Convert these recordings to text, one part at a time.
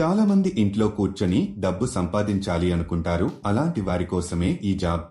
చాలా మంది ఇంట్లో కూర్చొని డబ్బు సంపాదించాలి అనుకుంటారు. అలాంటి వారి కోసమే ఈ జాబ్.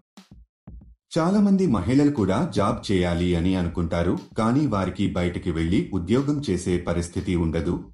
చాలా మంది మహిళలు కూడా జాబ్ చేయాలి అని అనుకుంటారు. కానీ వారికి బయటికి వెళ్ళి ఉద్యోగం చేసే పరిస్థితి ఉండదు.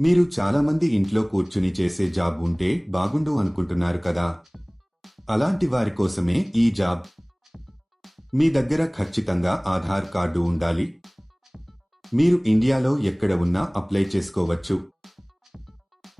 మీరు చాలా మంది ఇంట్లో కూర్చుని చేసే జాబ్ ఉంటే బాగుండు అనుకుంటున్నారు కదా? అలాంటి వారి కోసమే ఈ జాబ్. మీ దగ్గర ఖచ్చితంగా ఆధార్ కార్డు ఉండాలి. మీరు ఇండియాలో ఎక్కడ ఉన్నా అప్లై చేసుకోవచ్చు.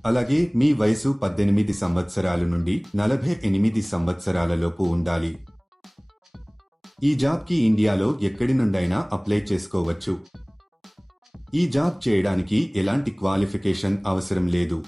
అలాగే మీ వయసు పద్దెనిమిది సంవత్సరాల నుండి నలభై ఎనిమిది సంవత్సరాలలోపు ఉండాలి. ఈ జాబ్కి ఇండియాలో ఎక్కడి నుండైనా అప్లై చేసుకోవచ్చు. ఈ జాబ్ చేయడానికి ఎలాంటి క్వాలిఫికేషన్ అవసరం లేదు.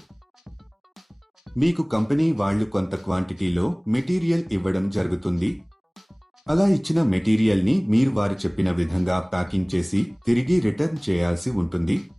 మీకు కంపెనీ వాళ్ళు కొంత క్వాంటిటీలో మెటీరియల్ ఇవ్వడం జరుగుతుంది. అలా ఇచ్చిన మెటీరియల్ని మీరు వారు చెప్పిన విధంగా ప్యాకింగ్ చేసి తిరిగి రిటర్న్ చేయాల్సి ఉంటుంది.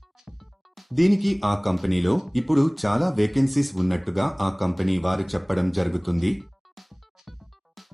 దీనికి ఆ కంపెనీలో ఇప్పుడు చాలా వేకెన్సీస్ ఉన్నట్టుగా ఆ కంపెనీ వారు చెప్పడం జరుగుతుంది.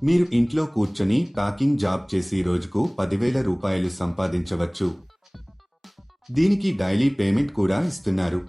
మీరు ఇంట్లో కూర్చొని ప్యాకింగ్ జాబ్ చేసి రోజుకు పదివేల రూపాయలు సంపాదించవచ్చు. దీనికి డైలీ పేమెంట్ కూడా ఇస్తున్నారు.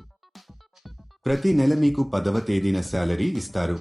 ప్రతి నెల మీకు పదవ తేదీన శాలరీ ఇస్తారు.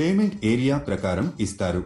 పేమెంట్ ఏరియా ప్రకారం ఇస్తారు.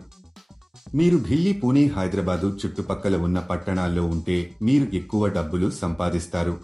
మీరు ఢిల్లీ పూణే హైదరాబాదు చుట్టుపక్కల ఉన్న పట్టణాల్లో ఉంటే మీరు ఎక్కువ డబ్బులు సంపాదిస్తారు.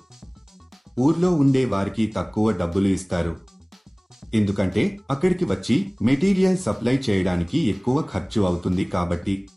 ఊర్లో ఉండే వారికి తక్కువ డబ్బులు ఇస్తారు. ఎందుకంటే అక్కడికి వచ్చి మెటీరియల్ సప్లై చేయడానికి ఎక్కువ ఖర్చు అవుతుంది కాబట్టి.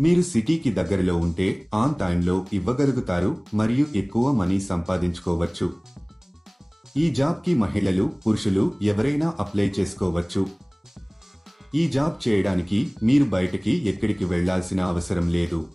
మీరు సిటీకి దగ్గరలో ఉంటే ఆన్ టైంలో ఇవ్వగలుగుతారు మరియు ఎక్కువ మనీ సంపాదించుకోవచ్చు. ఈ జాబ్కి మహిళలు పురుషులు ఎవరైనా అప్లై చేసుకోవచ్చు. ఈ జాబ్ చేయడానికి మీరు బయటకి ఎక్కడికి వెళ్ళాల్సిన అవసరం లేదు.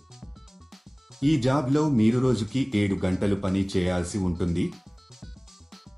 ఈ జాబ్లో మీరు రోజుకి ఏడు గంటలు పని చేయాల్సి ఉంటుంది.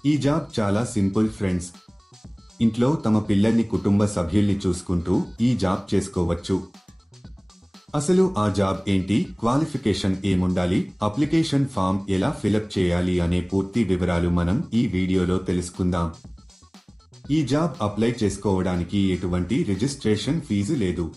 ఈ జాబ్ చాలా సింపుల్ ఫ్రెండ్స్. ఇంట్లో తమ పిల్లల్ని కుటుంబ సభ్యుల్ని చూసుకుంటూ ఈ జాబ్ చేసుకోవచ్చు. అసలు ఆ జాబ్ ఏంటి? క్వాలిఫికేషన్ ఏముండాలి? అప్లికేషన్ ఫామ్ ఎలా ఫిలప్ చేయాలి? అనే పూర్తి వివరాలు మనం ఈ వీడియోలో తెలుసుకుందాం. ఈ జాబ్ అప్లై చేసుకోవడానికి ఎటువంటి రిజిస్ట్రేషన్ ఫీజు లేదు.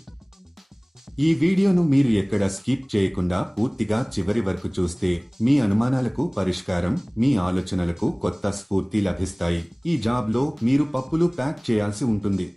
ఈ వీడియోను మీరు ఎక్కడ స్కిప్ చేయకుండా పూర్తిగా చివరి వరకు చూస్తే మీ అనుమానాలకు పరిష్కారం మీ ఆలోచనలకు కొత్త స్ఫూర్తి లభిస్తాయి. ఈ జాబ్లో మీరు పప్పులు ప్యాక్ చేయాల్సి ఉంటుంది.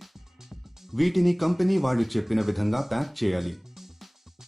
వీటిని కంపెనీ వాళ్ళు చెప్పిన విధంగా ప్యాక్ చేయాలి.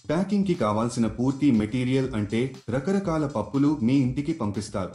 ప్యాకింగ్కి కావాల్సిన పూర్తి మెటీరియల్ అంటే రకరకాల పప్పులు మీ ఇంటికి పంపిస్తారు.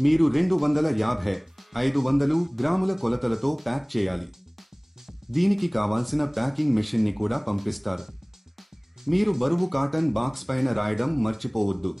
మీరు రెండు వందల యాభై ఐదు వందలు గ్రాముల కొలతలతో ప్యాక్ చేయాలి. దీనికి కావాల్సిన ప్యాకింగ్ మెషిన్ని కూడా పంపిస్తారు. మీరు బరువు కాటన్ బాక్స్ పైన రాయడం మర్చిపోవద్దు.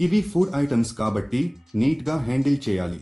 ఇవి ఫుడ్ ఐటమ్స్ కాబట్టి నీట్గా హ్యాండిల్ చేయాలి.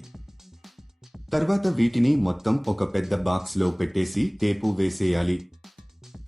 తర్వాత వీటిని మొత్తం ఒక పెద్ద బాక్స్లో పెట్టేసి టేపు వేసేయాలి.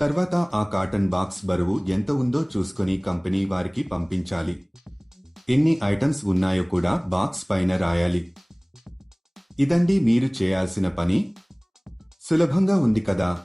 తర్వాత ఆ కాటన్ బాక్స్ బరువు ఎంత ఉందో చూసుకొని కంపెనీ వారికి పంపించాలి. ఎన్ని ఐటమ్స్ ఉన్నాయో కూడా బాక్స్ పైన రాయాలి. ఇదండి మీరు చేయాల్సిన పని. సులభంగా ఉంది కదా.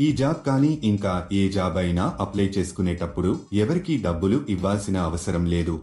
ఈ జాబ్ కానీ ఇంకా ఏ జాబ్ అయినా అప్లై చేసుకునేటప్పుడు ఎవరికీ డబ్బులు ఇవ్వాల్సిన అవసరం లేదు.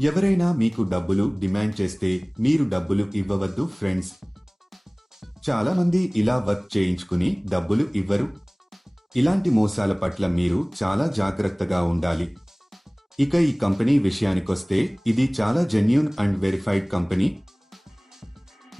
ఎవరైనా మీకు డబ్బులు డిమాండ్ చేస్తే మీరు డబ్బులు ఇవ్వవద్దు ఫ్రెండ్స్. చాలా మంది ఇలా వర్క్ చేయించుకుని డబ్బులు ఇవ్వరు. ఇలాంటి మోసాల పట్ల మీరు చాలా జాగ్రత్తగా ఉండాలి. ఇక ఈ కంపెనీ విషయానికొస్తే ఇది చాలా జెన్యున్ అండ్ వెరిఫైడ్ కంపెనీ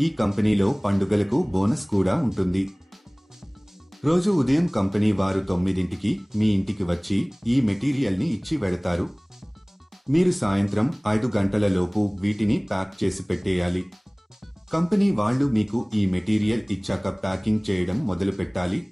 ఈ కంపెనీలో పండుగలకు బోనస్ కూడా ఉంటుంది. రోజు ఉదయం కంపెనీ వారు తొమ్మిదింటికి మీ ఇంటికి వచ్చి ఈ మెటీరియల్ని ఇచ్చి వెడతారు. మీరు సాయంత్రం ఐదు గంటల లోపు వీటిని ప్యాక్ చేసి పెట్టేయాలి. కంపెనీ వాళ్ళు మీకు ఈ మెటీరియల్ ఇచ్చాక ప్యాకింగ్ చేయడం మొదలు పెట్టాలి.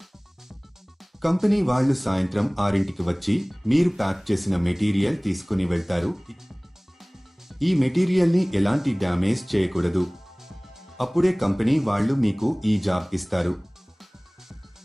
కంపెనీ వాళ్ళు సాయంత్రం ఆరింటికి వచ్చి మీరు ప్యాక్ చేసిన మెటీరియల్ తీసుకుని వెళ్తారు. ఈ మెటీరియల్ని ఎలాంటి డ్యామేజ్ చేయకూడదు. అప్పుడే కంపెనీ వాళ్ళు మీకు ఈ జాబ్ ఇస్తారు.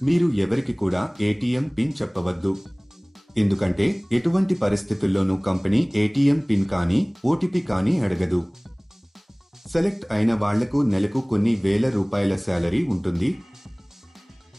మీరు ఎవరికి కూడా ఏటీఎం పిన్ చెప్పవద్దు. ఎందుకంటే ఎటువంటి పరిస్థితుల్లోనూ కంపెనీ ఏటీఎం పిన్ కానీ ఓటీపీ కానీ అడగదు. సెలెక్ట్ అయిన వాళ్ళకు నెలకు కొన్ని వేల రూపాయల శాలరీ ఉంటుంది.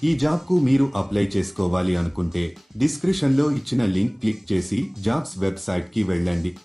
ఈ జాబ్కు మీరు అప్లై చేసుకోవాలి అనుకుంటే డిస్క్రిప్షన్లో ఇచ్చిన లింక్ క్లిక్ చేసి జాబ్స్ వెబ్సైట్కి వెళ్ళండి.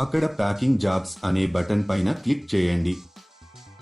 అక్కడ ప్యాకింగ్ జాబ్స్ అనే బటన్ పైన క్లిక్ చేయండి.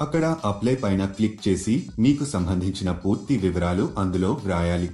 అక్కడ అప్లై పైన క్లిక్ చేసి మీకు సంబంధించిన పూర్తి వివరాలు అందులో వ్రాయాలి.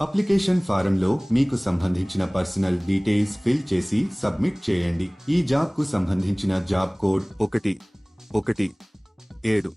అప్లికేషన్ ఫారంలో మీకు సంబంధించిన పర్సనల్ డీటెయిల్స్ ఫిల్ చేసి సబ్మిట్ చేయండి. ఈ జాబ్కు సంబంధించిన జాబ్ కోడ్ ఒకటి ఒకటి ఏడు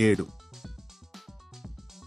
ఏడు.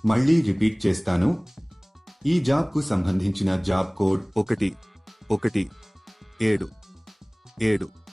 మళ్ళీ రిపీట్ చేస్తాను. ఈ జాబ్కు సంబంధించిన జాబ్ కోడ్ ఒకటి ఒకటి ఏడు ఏడు.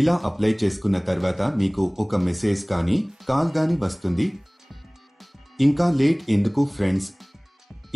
ఇలా అప్లై చేసుకున్న తర్వాత మీకు ఒక మెసేజ్ కానీ కాల్ కానీ వస్తుంది. ఇంకా లేట్ ఎందుకు ఫ్రెండ్స్?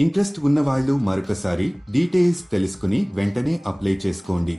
ఇంట్రెస్ట్ ఉన్నవాళ్ళు మరొకసారి డీటెయిల్స్ తెలుసుకుని వెంటనే అప్లై చేసుకోండి.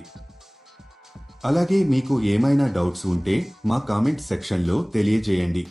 అలాగే మీకు ఏమైనా డౌట్స్ ఉంటే మా కామెంట్ సెక్షన్లో తెలియజేయండి.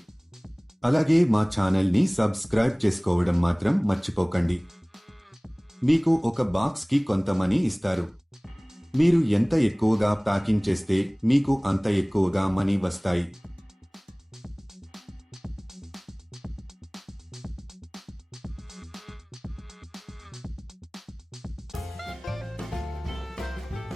అలాగే మా ఛానల్ని సబ్స్క్రైబ్ చేసుకోవడం మాత్రం మర్చిపోకండి. మీకు ఒక బాక్స్కి కొంత మనీ ఇస్తారు. మీరు ఎంత ఎక్కువగా ప్యాకింగ్ చేస్తే మీకు అంత ఎక్కువగా మనీ వస్తాయి?